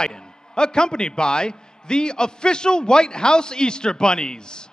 Biden, accompanied by the official White House Easter Bunnies.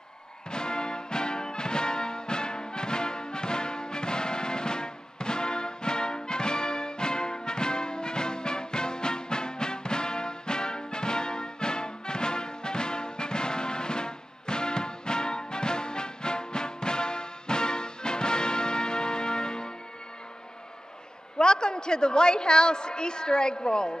Welcome to the White House Easter egg roll.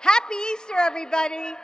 Happy Easter, everybody.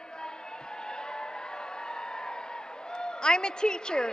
I'm a teacher,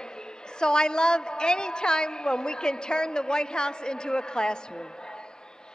so I love any time when we can turn the White House into a classroom.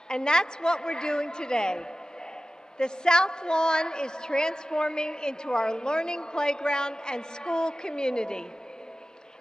And that's what we're doing today. The South Lawn is transforming into our learning playground and school community.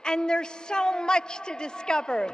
And there's so much to discover.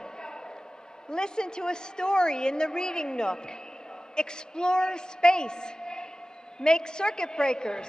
Listen to a story in the reading nook. Explore space. Make circuit breakers.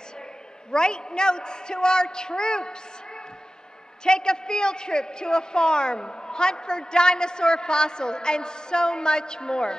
Write notes to our troops. Take a field trip to a farm. Hunt for dinosaur fossils and so much more.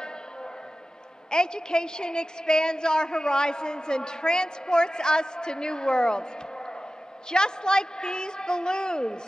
Education expands our horizons and transports us to new worlds. Just like these balloons,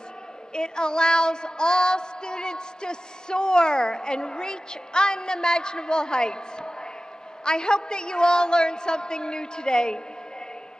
it allows all students to soar and reach unimaginable heights. I hope that you all learned something new today,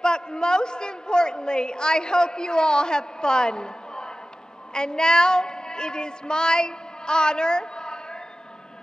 but most importantly, I hope you all have fun. And now it is my honor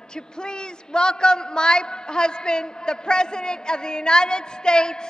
to please welcome my husband, the President of the United States,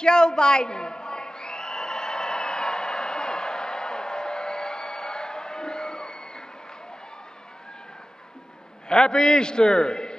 Joe Biden. Happy Easter!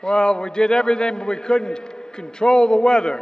Well, we did everything, but we couldn't control the weather.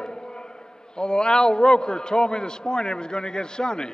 Although Al Roker told me this morning it was going to get sunny.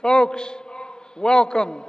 Folks, welcome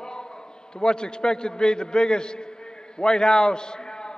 to what's expected to be the biggest White House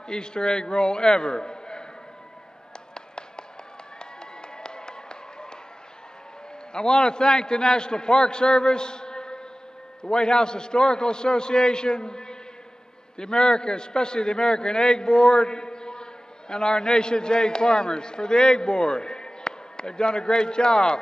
Easter egg roll ever. I want to thank the National Park Service, the White House Historical Association, the America, especially the American Egg Board, and our nation's egg farmers for the Egg Board. They've done a great job.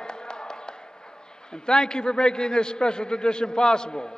And thank you for making this special tradition possible.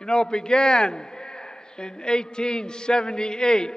You know, it began in 1878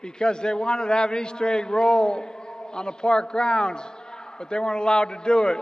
because they wanted to have an Easter egg roll on the park grounds, but they weren't allowed to do it.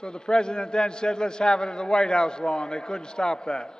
So the president then said, let's have it at the White House lawn. They couldn't stop that.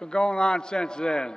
Been going on since then.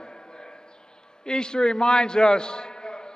Easter reminds us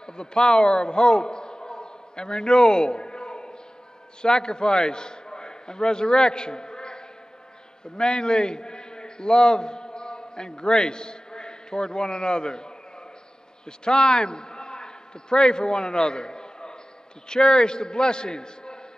of the power of hope and renewal, sacrifice and resurrection, but mainly love and grace toward one another. It's time to pray for one another, to cherish the blessings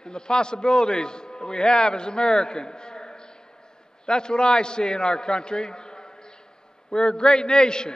and the possibilities that we have as Americans. That's what I see in our country. We're a great nation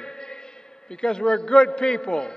because we're good people.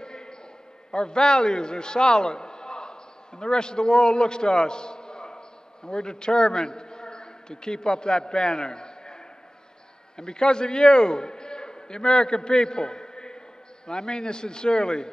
Our values are solid, and the rest of the world looks to us, and we're determined to keep up that banner. And because of you, the American people, and I mean this sincerely,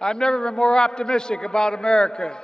I've never been more optimistic about America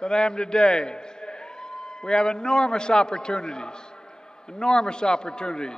than I am today. We have enormous opportunities, enormous opportunities.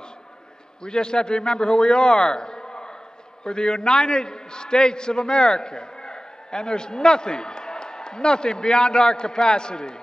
We just have to remember who we are. We're the United States of America, and there's nothing, nothing beyond our capacity.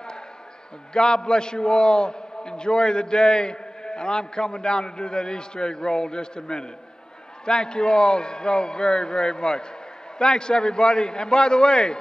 God bless you all. Enjoy the day, and I'm coming down to do that Easter egg roll just a minute. Thank you all so very, very much. Thanks, everybody. And by the way,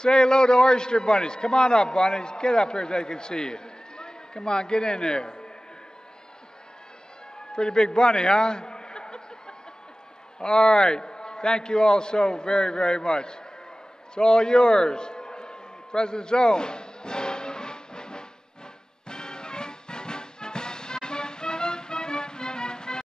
say hello to oyster bunnies. Come on up, bunnies. Get up here so they can see you. Come on, get in there. Pretty big bunny, huh? All right. Thank you all so very, very much. It's all yours. President Zone.